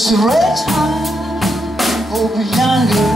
This red time over yonder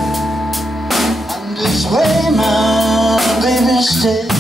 And this way my baby stay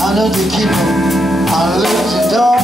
under the keep I left the door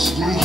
close